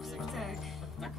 Tak, tak.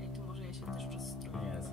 Ej, tu może ja się też przestruję. Nie, jest.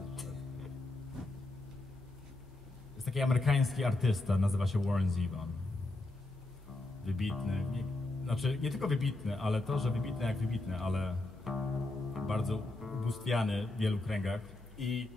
Jest taki amerykański artysta, nazywa się Warren Zevon. Wybitny. Nie, znaczy, nie tylko wybitny, ale to, że wybitny jak wybitny, ale bardzo ubóstwiany w wielu kręgach. I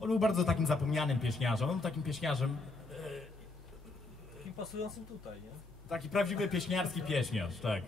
on był bardzo takim zapomnianym pieśniarzem. On był takim pieśniarzem, Takim pasującym tutaj, nie? taki prawdziwy pieśniarski pieśniarz, tak.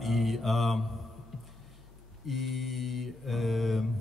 I, um, i um,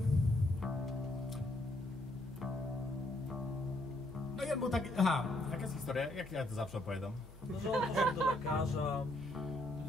no i on był taki, aha, jaka jest historia, jak ja to zawsze opowiadam. No, że on poszedł do lekarza.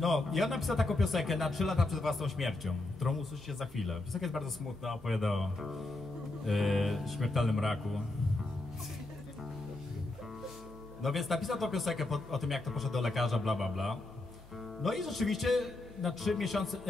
No, i on napisał taką piosenkę na 3 lata przed własną śmiercią, którą usłyszycie za chwilę. Piosenka jest bardzo smutna, opowiada o e, śmiertelnym raku. No więc napisał tą piosenkę po, o tym, jak to poszedł do lekarza, bla, bla, bla. No i rzeczywiście na trzy miesiące, e,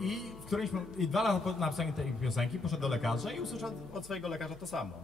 i w którymś, i dwa lata po napisaniu tej piosenki poszedł do lekarza i usłyszał od swojego lekarza to samo.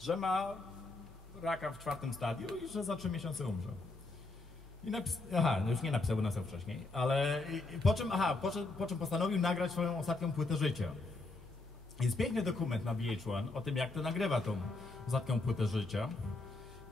Że ma raka w czwartym stadium i że za trzy miesiące umrze. I napis... Aha, no już nie napisał, bo napisał wcześniej, ale i po czym, aha, po czym, po czym postanowił nagrać swoją ostatnią płytę życia. Jest piękny dokument na VH1 o tym, jak to nagrywa tą ostatnią płytę życia.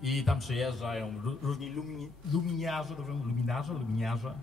I tam przyjeżdżają ró- różni lumi, luminiarze, dobrze luminarze, luminiarze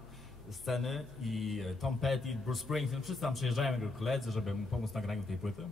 sceny i Tom Petty, Bruce Springsteen, wszyscy tam przyjeżdżają jego koledzy, żeby mu pomóc w nagraniu tej płyty. E,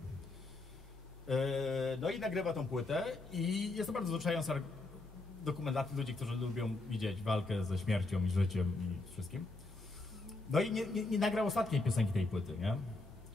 No i nagrywa tą płytę i jest to bardzo wzruszający ar- dokument dla tych ludzi, którzy lubią widzieć walkę ze śmiercią i życiem i wszystkim. No i nie, nie, nie nagrał ostatniej piosenki tej płyty, nie?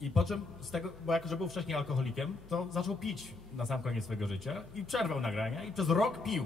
I po czym z tego, bo jako że był wcześniej alkoholikiem, to zaczął pić na sam koniec swojego życia i przerwał nagrania i przez rok pił.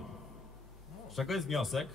Z czego jest wniosek,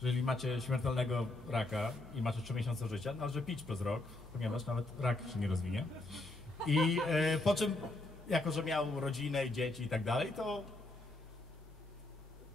że jeżeli macie śmiertelnego raka i macie 3 miesiące życia, należy pić przez rok, ponieważ nawet rak się nie rozwinie. I e, po czym, jako że miał rodzinę i dzieci i tak dalej, to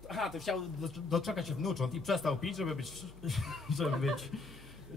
Aha, to chciał do- doczekać się wnucząt i przestał pić, żeby być, żeby być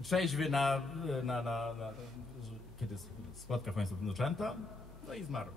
trzeźwy na, na, na, na kiedy spotka w końcu wnuczęta, no i zmarł.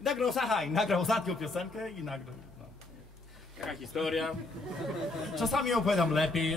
I nagrał, aha, i nagrał ostatnią piosenkę i nagrał, no. Taka historia. Czasami opowiadam lepiej,